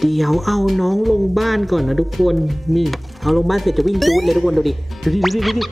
เดี๋ยวเอาน้องลงบ้านก่อนนะทุกคน นี่เอาลงบ้านเสร็จจะวิ่งจูดเลยทุกคนดูดิ ดูดิดูดิดูดิ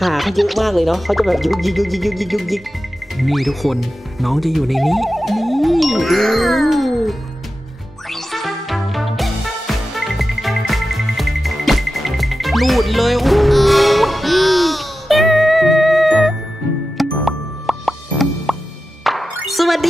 ขาเขาเยอะมากเลยเนาะเขาจะแบบยุกยิกยุกยิกยุกยิกยุกยิกนี่ทุกคนน้องจะอยู่ในนี้ นี่ดูลูดเลยโอ้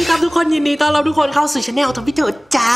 ดีครับทุกคนยินดีต้อนรับทุกคนเข้าสู่ช anel ทอมพิเตอร์จ้า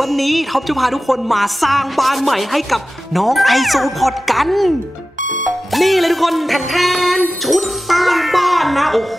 วันนี้ท็อปจะพาทุกคนมาสร้างบ้านใหม่ให้กับน้องไอโซพอดกัน นี่เลยทุกคนแทนแทนชุดสร้างบ้านนะ โอ้โห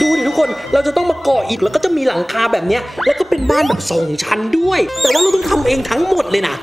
ดูดิทุกคนเราจะต้องมาก่ออิฐแล้วก็จะมีหลังคาแบบเนี้ย แล้วก็เป็นบ้านแบบสองชั้นด้วย แต่ว่าเราต้องทำเองทั้งหมดเลยนะ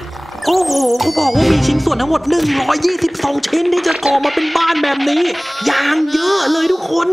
โอ้โหเขาบอกว่ามีชิ้นส่วนทั้งหมด 122 ชิ้นที่จะก่อมาเป็นบ้านแบบนี้ อย่างเยอะเลยทุกคน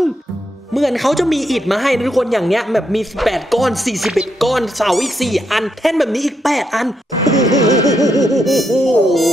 เหมือนเขาจะมีอิฐมาให้นะทุกคนอย่างเนี้ยแบบมี 18 ก้อน 41 ก้อนเสาอีก 4 อัน แท่นแบบนี้อีก 8 อันโอ้โห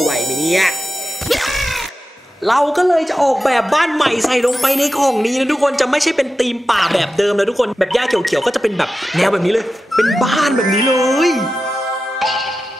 ไหวไหมเนี่ยเราก็เลยจะออกแบบบ้านใหม่ใส่ลงไปในกล่องนี้นะทุกคนจะไม่ใช่เป็นธีมป่าแบบเดิมนะทุกคนแบบหญ้าเขียวๆก็จะเป็นแบบแนวแบบนี้เลย เป็นบ้านแบบนี้เลย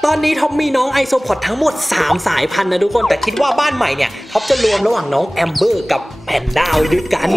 ตอนนี้ท็อปมีน้อง isopod ทั้งหมด 3 สายพันธุ์นะทุกคนแต่คิดว่าบ้านใหม่เนี่ยท็อปจะรวมระหว่างน้องแอมเบอร์กับแพนด้าไว้ด้วยกัน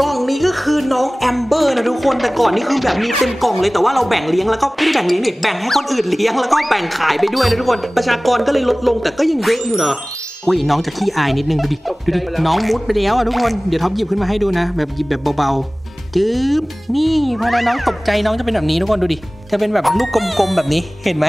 กล่องนี้ก็คือน้องแอมเบอร์นะทุกคนแต่ก่อนนี่คือแบบมีเต็มกล่องเลยแต่ว่าเราแบ่งเลี้ยงแล้วก็ไม่ได้แบ่งเลี้ยงนี่แบ่งให้คนอื่นเลี้ยงแล้วก็แบ่งขายไปด้วยนะทุกคนประชากรก็เลยลดลงแต่ก็ยังเยอะอยู่นะอุ้ยน้องจะขี้อายนิดนึงดูดิดูดิน้องมุดไปแล้วอะทุกคนเดี๋ยวท็อปหยิบขึ้นมาให้ดูนะ แบบหยิบแบบเบาๆจึ๊บนี่พอแล้วน้องตกใจน้องจะเป็นแบบนี้ทุกคนดูดิจะเป็นแบบลูกกลมๆแบบนี้เห็นไหม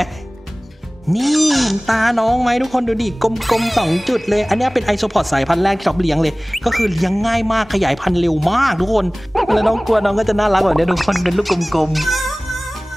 นี่เห็นตาน้องไหมทุกคนดูดิกลมๆสองจุดเลย อันนี้เป็น isopod สายพันธุ์แรกที่ท็อปเลี้ยงเลย ก็คือเลี้ยงง่ายมากขยายพันธุ์เร็วมากทุกคนแล้วน้องกลัวน้องก็จะน่ารักแบบนี้ทุกคนเป็นลูกกลม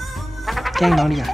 ๆแกล้งน้องดีกว่า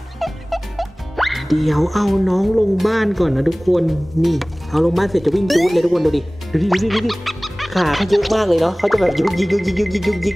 เดี๋ยวเอาน้องลงบ้านก่อนนะทุกคนนี่ เอาลงบ้านเสร็จจะวิ่งจูดเลยทุกคนดูดิดูดิดูดิดูดิขาเขาเยอะมากเลยเนาะเขาจะแบบยุกยิกยุกยิกยุกยิกยุกยิก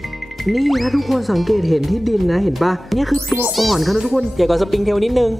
นี่ถ้าทุกคนสังเกตเห็นที่ดินนะเห็นปะเนี่ยคือตัวอ่อนเขานะทุกคนใหญ่กว่าสปริงเทลนิดนึง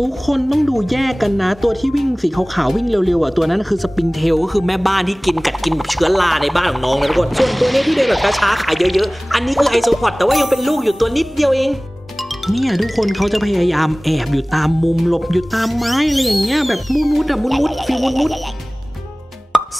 ทุกคนต้องดูแยกกันนะ ตัวที่วิ่งสีขาวๆวิ่งเร็วๆอะตัวนั้นคือสปริงเทลก็คือแม่บ้านที่กินกัดกินแบบเชื้อราในบ้านของน้องนะทุกคนส่วนตัวนี้ที่เดินแบบช้าๆขาเยอะๆอันนี้คือไอโซพอดแต่ว่ายังเป็นลูกอยู่ตัวนิดเดียวเองเนี่ยทุกคนเขาจะพยายามแอบอยู่ตามมุมหลบอยู่ตามไม้อะไรอย่างเงี้ยแบบมุดมุดๆอะมุดมุดๆฟิวมุดมุด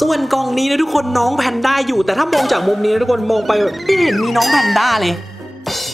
ส่วนกองนี้นะทุกคนน้องแพนด้าอยู่ แต่ถ้ามองจากมุมนี้นะทุกคนมองไปไม่เห็นมีน้องแพนด้าเลย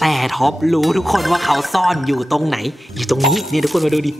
แต่ท็อปรู้ทุกคนว่าเขาซ่อนอยู่ตรงไหน อยู่ตรงนี้นี่ทุกคนมาดูดิ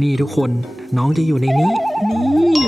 นี่ทุกคนน้องจะอยู่ในนี้ นี่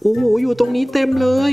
โอ้โหอยู่ตรงนี้เต็มเลย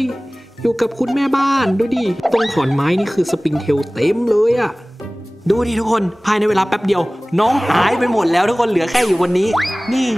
อยู่กับคุณแม่บ้านดูดิตรงขอนไม้นี่คือ springtail เต็มเลยอะดูดิทุกคนภายในเวลาแป๊บเดียว น้องหายไปหมดแล้วทุกคนเหลือแค่อยู่วันนี้ นี่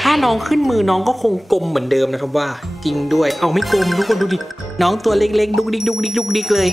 ถ้าน้องขึ้นมือน้องก็คงกลมเหมือนเดิมนะครับว่า จริงด้วย เอาไม่กลมทุกคนดูดิน้องตัวเล็กๆ ดุกดิกดุกดิกดุกดิกเลย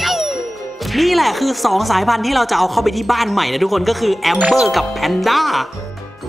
นี่แหละคือ 2 สายพันธุ์ที่เราจะเอาเข้าไปที่บ้านใหม่นะทุกคนก็คือแอมเบอร์กับแพนด้า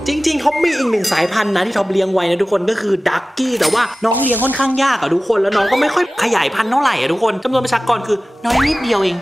จริงๆท็อปมีอีกหนึ่งสายพันธุ์นะที่ท็อปเลี้ยงไว้นะทุกคนก็คือดักกี้แต่ว่าน้องเลี้ยงค่อนข้างยากอะทุกคนแล้วน้องก็ไม่ค่อยขยายพันธุ์เท่าไหร่อะทุกคนจำนวนประชากรคือน้อยนิดเดียวเอง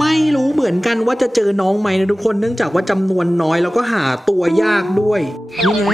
ไม่รู้เหมือนกันว่าจะเจอน้องไหมนะทุกคนเนื่องจากว่าจำนวนน้อยแล้วก็หาตัวยากด้วยนี่ไง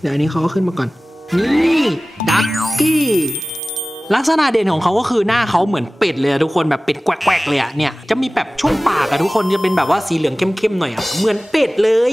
เดี๋ยวอันนี้เขาก็ขึ้นมาก่อนนี่ดักกี้ ลักษณะเด่นของเขาก็คือหน้าเขาเหมือนเป็ดเลยอะทุกคนแบบเป็ดแกวกๆเลยอะเนี่ยจะมีแบบช่วงปากอะทุกคนจะเป็นแบบว่าสีเหลืองเข้มๆหน่อยอะเหมือนเป็ดเลย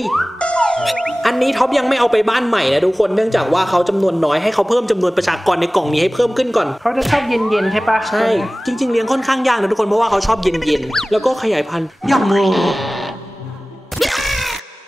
อันนี้ท็อปยังไม่เอาไปบ้านใหม่นะทุกคนเนื่องจากว่าเขาจำนวนน้อยให้เขาเพิ่มจำนวนประชากรในกล่องนี้ให้เพิ่มขึ้นก่อนเขาจะชอบเย็นๆใช่ปะใช่จริง ๆเลี้ยงค่อนข้างยากนะทุกคนเพราะว่าเขาชอบเย็นๆแล้วก็ขยายพันธุ์อย่างโม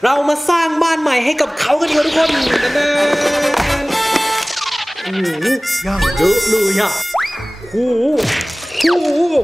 เรามาสร้างบ้านใหม่ให้กับเขากันดีกว่าทุกคน โอ้โหย่างเยอะเลยอะโอ้โหโอ้โห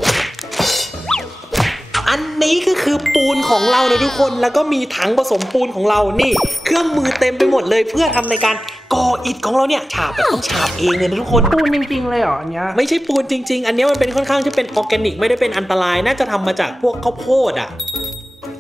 อันนี้ก็คือปูนของเรานะทุกคนแล้วก็มีถังผสมปูนของเรานี่ เครื่องมือเต็มไปหมดเลยเพื่อทำในการก่ออิฐของเราเนี่ยฉาบแบบต้องฉาบเองเลยนะทุกคนปูนจริงๆเลยเหรออันเนี้ยไม่ใช่ปูนจริง ๆ อันเนี้ยมันเป็นค่อนข้างที่เป็นออร์แกนิกไม่ได้เป็นอันตรายน่าจะทำมาจากพวกข้าวโพดอะ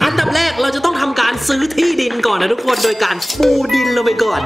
อันดับแรกเราจะต้องทำการซื้อที่ดินก่อนนะทุกคนโดยการปูดินลงไปก่อน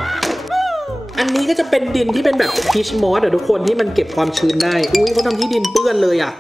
อันนี้ก็จะเป็นดินที่เป็นแบบพีชมอสอะทุกคนที่มันเก็บความชื้นได้ อุ้ยเขาทำที่ดินเปื้อนเลยอะ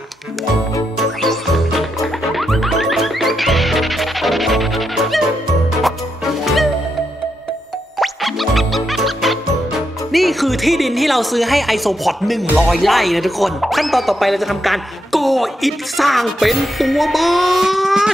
นี่คือที่ดินที่เราซื้อให้ไอโซพอด100ไร่นะทุกคน ขั้นตอนต่อไปเราจะทำการก่ออิฐสร้างเป็นตัวบ้า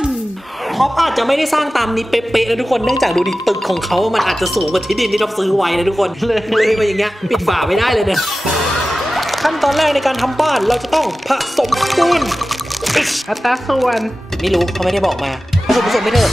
น ท็อปอาจจะไม่ได้สร้างตามนี้เป๊ะๆนะทุกคนเนื่องจากดูดิตึกของเขามันอาจจะสูงกว่าที่ดินที่ท็อปซื้อไว้นะทุกคนเลยเลยมาอย่างเงี้ยปิดฝาไม่ได้เลยเนี่ยขั้นตอนแรกในการทำบ้านเราจะต้องผสมปูนอัตราส่วนไม่รู้เขาไม่ได้บอกมาผสมผสมไม่เถอะ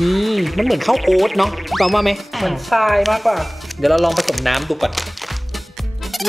นี่มันเหมือนข้าวโอ๊ตเนาะตามว่าไหมเหมือนทรายมากกว่า เดี๋ยวเราลองผสมน้ำดูก่อน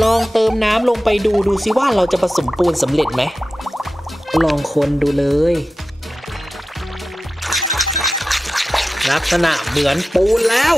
ลองเติมน้ำลงไปดูดูซิว่าเราจะผสมปูนสำเร็จไหมลองคนดูเลย ลักษณะเหมือนปูนแล้ว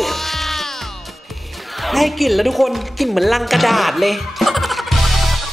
ได้กลิ่นแล้วทุกคนกลิ่นเหมือนลังกระดาษเลย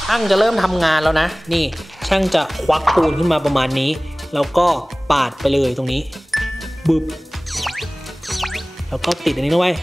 ช่างจะเริ่มทำงานแล้วนะ นี่ช่างจะควักปูนขึ้นมาประมาณนี้ แล้วก็ปาดไปเลยตรงนี้บึบแล้วก็ติดอันนี้นะไว้ย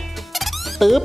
ตึ๊บ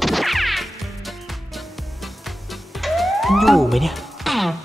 มันอยู่ไหมเนี่ย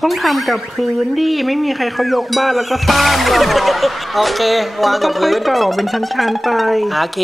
ต้องทำกับพื้นดิไม่มีใครเขายกบ้านแล้วก็สร้างหรอกโอเควางกับพื้นแล้วก็ค่อยก่อเป็นชั้นๆไป โอเค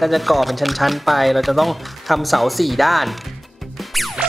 ก็จะก่อเป็นชั้นๆไป เราจะต้องทำเสาสี่ด้าน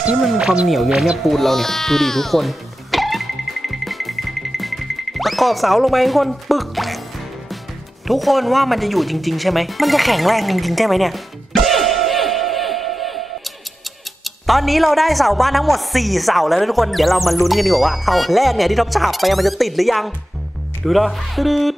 นี่มันมีความเหนียวเยอะเนี่ยปูนเราเนี่ย ดูดิทุกคน ประกอบเสาลงไปทุกคน ปึก ทุกคนว่ามันจะอยู่จริง ๆ ใช่ไหม มันจะแข็งแรงจริง ๆ ใช่ไหมเนี่ย ตอนนี้เราได้เสาบ้านทั้งหมด 4 เสาแล้วนะทุกคนเดี๋ยวเรามาลุ้นกันดีกว่าว่าเสาแรกเนี่ยที่ท็อปฉาบไปมันจะติดหรือยัง ดูนะตืด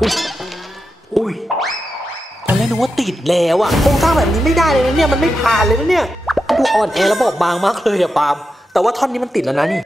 อุ้ยอุ้ยตอนแรกนึกว่าติดแล้วอะโครงสร้างแบบนี้ไม่ได้เลยนะเนี่ยมันไม่ผ่านเลยนะเนี่ยดูอ่อนแอและบอบบางมากเลยอะปาล์มแต่ว่าท่อนนี้มันติดแล้วนะนี่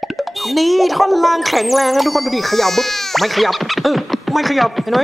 นี่ท่อนล่างแข็งแรงนะทุกคนดูดิขยับปุ๊บไม่ขยับเออไม่ขยับเห็นไหม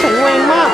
แข็งแรงมาก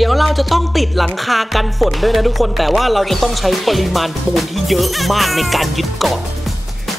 เดี๋ยวเราจะต้องติดหลังคากันฝนด้วยนะทุกคนแต่ว่าเราจะต้องใช้ปริมาณปูนที่เยอะมากในการยึดเกาะ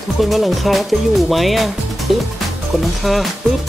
ทุกคนว่าหลังคาจะอยู่ไหมอะปึ๊บกดหลังคาปึ๊บ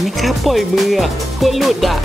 ไม่กล้าปล่อยมืออะกลัวหลุดอะ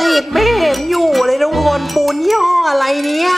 ติดไม่เห็นอยู่เลยทุกคนปูนย่ออะไรเนี่ย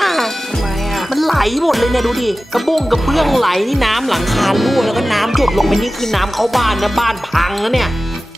มอะมันไหลหมดเลยเนี่ยดูดิกระบุ้งกระเบื้องไหลนี่น้ำหลังคารั่วแล้วก็น้ำหยดลงไปนี่คือน้ำเข้าบ้านนะบ้านพังนะเนี่ย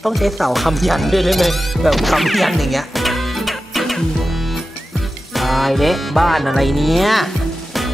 ต้องใช้เสาค้ำยันด้วยได้ไหมแบบค้ำยันอย่างเงี้ยอืมตายเละบ้านอะไรเนี่ย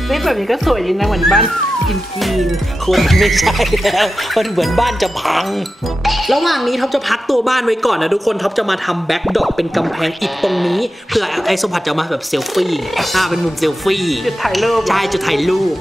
นี่แบบนี้ก็สวยดีนะเหมือนบ้าน จีนจีนคนไม่ใช่แล้วมันเหมือนบ้านจะพัง ระหว่างนี้ท็อปจะพักตัวบ้านไว้ก่อนนะทุกคนท็อปจะมาทำ backdrop เป็นกำแพงอิฐตรงนี้เผื่อ isopod จะมาแบบเซลฟี่อ่าเป็นมุมเซลฟี่ๆจุดถ่ายรูปใช่จะถ่ายรูป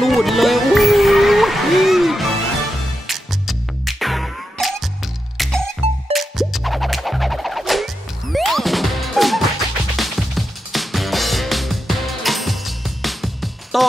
ลูดเลยอู้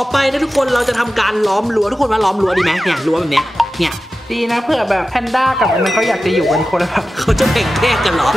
อไปนะทุกคนเราจะทำการล้อมรั้วทุกคนว่าล้อมรั้วดีไหมเนี่ยรั้วแบบเนี้ยเนี่ยดีนะเผื่อแบบแพนด้ากับอันนั้นเขาอยากจะอยู่กันคนละแบบเขาจะแบ่งแยกกันเหรอ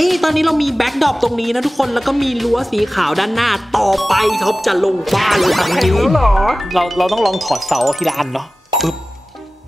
นี่ตอนนี้เรามี backdrop ตรงนี้นะทุกคนแล้วก็มีรั้วสีขาวด้านหน้าต่อไปท็อปจะลงบ้านหลังใครนี้รู้หรอเราเราต้องลองถอดเสาทีละอันเนาะฟึบ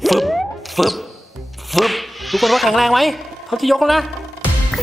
ฟึบฟึบฟึบทุกคนว่าแข็งแรงไหมเขาจะยกแล้วนะ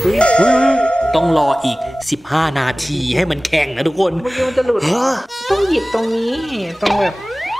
เฮ้ยเฮ้ย ต้องรออีก 15 นาทีให้มันแข็งนะทุกคนเมื่อกี้มันจะหลุดเฮ้อต้องหยิบตรงนี้ตรงแบบ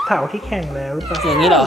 เสาที่แข็งแล้วหรือเปล่าอย่างนี้เหรอ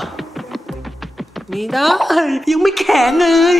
นี่ได้ยังไม่แข็งเลย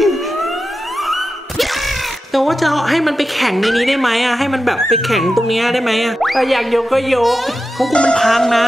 แต่ว่าจะเอาให้มันไปแข่งในนี้ได้ไหมอะให้มันแบบไปแข่งตรงเนี้ยได้ไหมอะถ้าอยากยกก็ยกเขากลัวมันพังนะ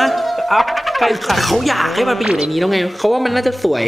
อัพใกล้ขัแต่ดเขาอยากให้มันไปอยู่ในนี้แล้วไงเขาว่ามันน่าจะสวย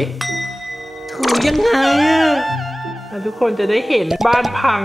ถูยังไงอะ ทุกคนจะได้เห็นบ้านพัง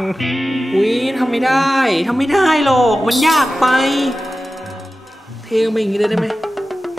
อุ้ยทำไม่ได้ทำไม่ได้หรอก มันยากไป เทลงไปอย่างนี้เลยได้ไหม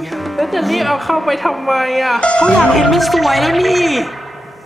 เนี่ยแล้วจะรีบเอาเข้าไปทำไมอะเขาอยากเห็นมันสวยแล้วนี่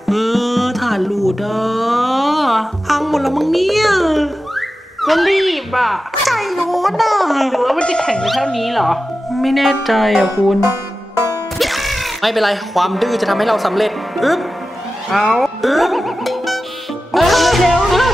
เออถ่านหลุดอะพังหมดแล้วมั้งเนี่ยก็รีบอะใจร้อนอะหรือว่ามันจะแข็งไปเท่านี้เหรอ ไม่แน่ใจอะคุณ ไม่เป็นไร ความดื้อจะทำให้เราสำเร็จ อึ๊บ เอา อึ๊บ เร็วเร็ว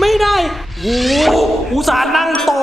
ไม่ได้โอ้อุตส่าห์นั่งต่อ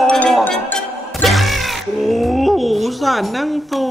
โอ้โอุตส่าห์นั่งต่อ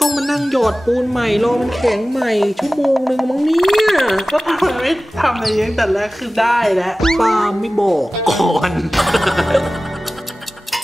ต้องมานั่งหยอดปูนใหม่รอมันแข็งใหม่ ชั่วโมงหนึ่งมั้งเนี่ยก็ทำไมไม่ทำอะไรตั้งแต่แรกคือได้แล้วปามไม่บอกก่อน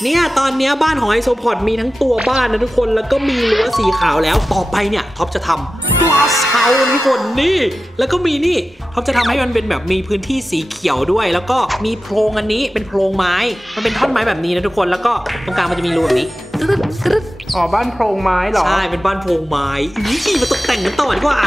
เนี่ยตอนเนี้ยบ้านของไอโซพอดมีทั้งตัวบ้านนะทุกคนแล้วก็มีรั้วสีขาวแล้วต่อไปเนี่ยท็อปจะทำ glass house นะทุกคนนี่ แล้วก็มีนี่ท็อปจะทำให้มันเป็นแบบมีพื้นที่สีเขียวด้วย แล้วก็มีโพรงอันนี้เป็นโพรงไม้ มันเป็นท่อนไม้แบบนี้นะทุกคนแล้วก็ตรงกลางมันจะมีรูแบบนี้ตึ๊ดตึ๊ดตึ๊ดอ๋อบ้านโพรงไม้เหรอใช่เป็นบ้านโพรงไม้นี่มาตกแต่งกันต่อดีกว่า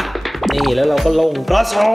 นี่แล้วเราก็ลงกระเช้า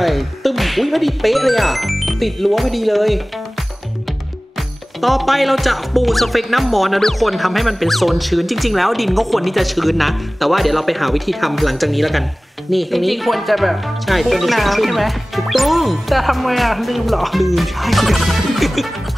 ไปตึ้มอุ้ยพอดีเป๊ะเลยอะติดรั้วพอดีเลย ต่อไปเราจะปูสเฟกน้ำมอนนะทุกคนทำให้มันเป็นโซนชื้นจริง ๆ แล้วดินก็ควรที่จะชื้นนะ แต่ว่าเดี๋ยวเราไปหาวิธีทำหลังจากนี้แล้วกัน นี่ตจรงรินี้งๆควรจะแบบใช่คลุกน้ำใช่ไหมถูกต้องแต่ทำไมอะลืมเหรอลืมใช่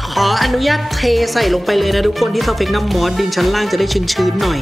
ขออนุญาตเทใส่ลงไปเลยนะทุกคนที่สเฟกน้ำมอสดินชั้นล่างจะได้ชื้นๆหน่อย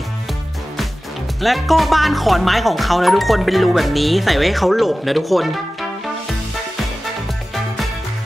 และก็บ้านขอนไม้ของเขานะทุกคนเป็นรูแบบนี้ใส่ไว้ให้เขาหลบนะทุกคน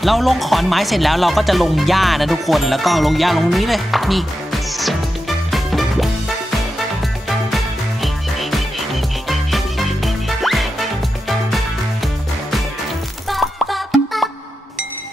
เราลงขอนไม้เสร็จแล้วเราก็จะลงหญ้านะทุกคนแล้วก็ลงหญ้าลงนี้เลย นี่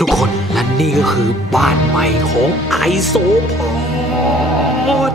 ทุกคนและนี่ก็คือบ้านใหม่ของไอโซพอด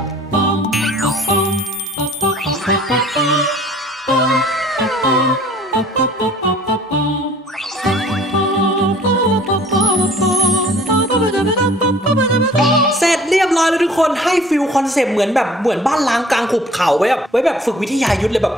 เสร็จเรียบร้อยแล้วทุกคนให้ feel concept เหมือนแบบเหมือนบ้านร้างกลางหุบเขาไว้แบบไว้แบบฝึกวิทยายุทธเลยแบบ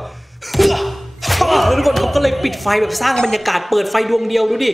เฮ้อแล้วทุกคนเขาก็เลยปิดไฟแบบสร้างบรรยากาศเปิดไฟดวงเดียวดูดิ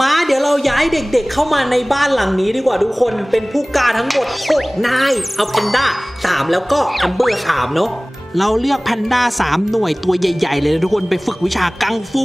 มาเดี๋ยวเราย้ายเด็กๆเข้ามาในบ้านหลังนี้ดีกว่าทุกคนเป็นผู้กล้าทั้งหมด6นาย เอาแพนด้า 3 แล้วก็แอมเบอร์3เนาะเราเลือกแพนด้า 3 หน่วยตัวใหญ่ ๆ เลยนะทุกคนไปฝึกวิชากังฟู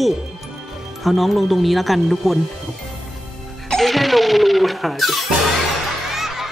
เอาน้องลงตรงนี้แล้วกันทุกคน ไม่ใช่ลงรูนะ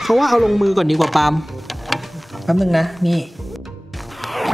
เขาว่าเอาลงมือก่อนดีกว่าปาล์มแป๊บนึงนะ นี่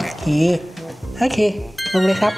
โอเคโอเค ลงเลยครับ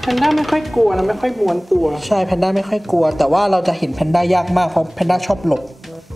แพนด้าไม่ค่อยกลัวนะไม่ค่อยม้วนตัว ใช่แพนด้าไม่ค่อยกลัว แต่ว่าเราจะเห็นแพนด้ายากมากเพราะแพนด้าชอบหลบ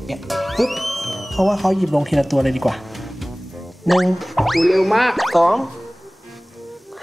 เนี่ยปึ๊บเขาว่าเขาหยิบลงทีละตัวเลยดีกว่าหนึ่งดูเร็วมากสอง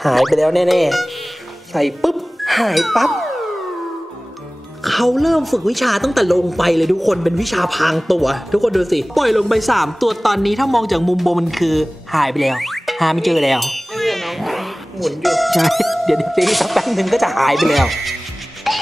หายไปแล้วแน่ๆ ใส่ปุ๊บ หายปั๊บ เขาเริ่มฝึกวิชาตั้งแต่ลงไปเลยทุกคนเป็นวิชาพรางตัว ทุกคนดูสิปล่อยลงไป 3 ตัวตอนนี้ถ้ามองจากมุมบนมันคือหายไปแล้ว หาไม่เจอแล้วเพื่อนน้องหมุนอยู่ใช่เดี๋ยวเดี๋ยวอีกสักแป๊บนึงก็จะหายไปแล้ว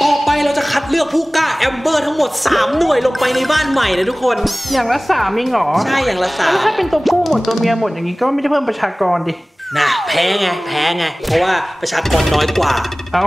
ต่อไปเราจะคัดเลือกผู้กล้าแอมเบอร์ทั้งหมด 3 หน่วยลงไปในบ้านใหม่นะทุกคน อย่างละสามเองเหรอ ใช่อย่างละสามแล้วถ้าเป็นตัวผู้หมดตัวเมียหมดอย่างนี้ก็ไม่ได้เพิ่มประชากรดินะแพ้ไง แพ้ไง เพราะว่าประชากรน้อยกว่า เอา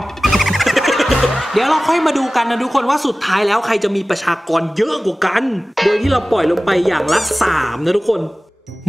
เดี๋ยวเราค่อยมาดูกันนะทุกคนว่าสุดท้ายแล้วใครจะมีประชากรเยอะกว่ากัน โดยที่เราปล่อยลงไปอย่างละ3นะทุกคน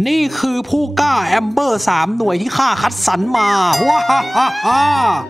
นี่คือผู้กล้าแอมเบอร์3หน่วยที่ข้าคัดสรรมาว้าฮ่าฮ่าฮ่า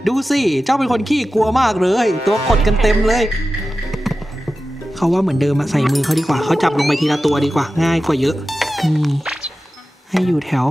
ดูสิ เจ้าเป็นคนขี้กลัวมากเลย ตัวกดกันเต็มเลย เขาว่าเหมือนเดิมอะใส่มือเขาดีกว่า เขาจับลงไปทีละตัวดีกว่า ง่ายกว่าเยอะนี่ให้อยู่แถว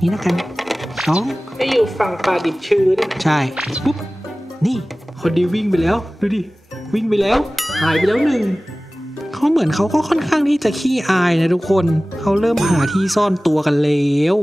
นี้แล้วกันสองไออยู่ฝั่งป่าดิบชื้น ใช่ปุ๊บนี่ คนดีวิ่งไปแล้ว ดูดิ วิ่งไปแล้ว หายไปแล้วหนึ่งเขาเหมือนเขาก็ค่อนข้างที่จะขี้อายนะทุกคน เขาเริ่มหาที่ซ่อนตัวกันแล้ว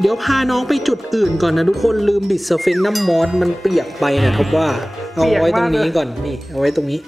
เดี๋ยวพาน้องไปจุดอื่นก่อนนะทุกคนลืมดิดสเฟงน้ำมอสมันเปียกไปนะครับว่า เอาไว้ตรงนี้ก่อนนี่ เอาไว้ตรงนี้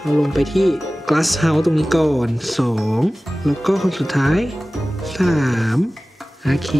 เอาลงไปที่ glass house ตรงนี้ก่อนสองแล้วก็คนสุดท้ายสามโอเค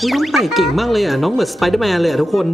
อุ๊ยน้องไต่เก่งมากเลยอะ น้องเหมือนสไปเดอร์แมนเลยอะทุกคน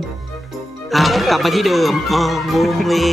อะกลับมาที่เดิมอ๋องงเลย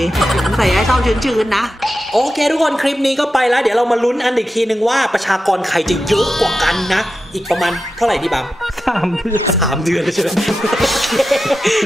ใส่ไอ้ชอบชื้นๆนะ โอเค ทุกคนคลิปนี้ก็ไปแล้ว เดี๋ยวเรามาลุ้นอันอีกทีนึงว่าประชากรใครจะเยอะกว่ากันนะ อีกประมาณเท่าไหร่ดีบัมสามเดือนสามเดือนแล้วใช่ไหม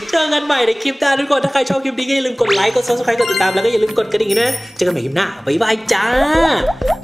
เจอกันใหม่ในคลิปหน้าทุกคนถ้าใครชอบคลิปนี้ก็อย่าลืมกดไลค์กด subscribe กดติดตามแล้วก็อย่าลืมกดกระดิ่งนะเจอกันใหม่คลิปหน้าบ๊ายบายจ้า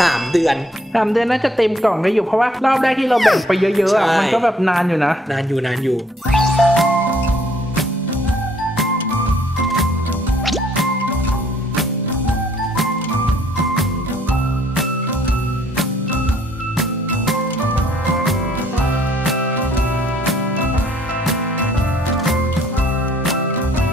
สามเดือนสามเดือนน่าจะเต็มกล่องได้อยู่เพราะว่ารอบแรกที่เราแบ่งไปเยอะๆอะใช่มันก็แบบนานอยู่นะ นานอยู่นานอยู่